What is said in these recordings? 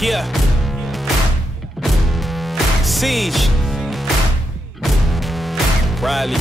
Yeah. Siege. Riley.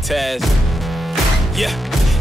Taz. Yeah.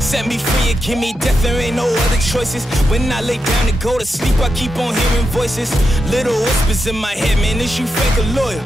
Set me free and give me death, there ain't no other choices. When I lay down to go to sleep, I keep on hearing voices. Little whispers in my head, man, is you fake a lawyer?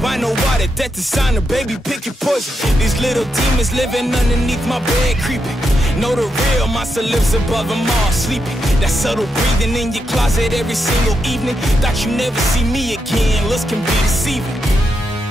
Why no water? That the sign of baby pick your poison. These little demons living underneath my bed, creeping. Know the real monster lives above them all, sleeping. That subtle breathing in your closet every single evening. Thought you never see me again, looks can be deceiving.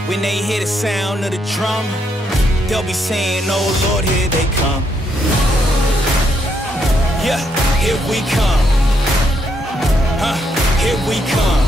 When they hear the sound of the drum, they'll be saying, Oh Lord, here they come. Yeah, here we come. Huh, here we come.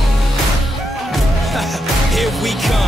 here we come. Here we come.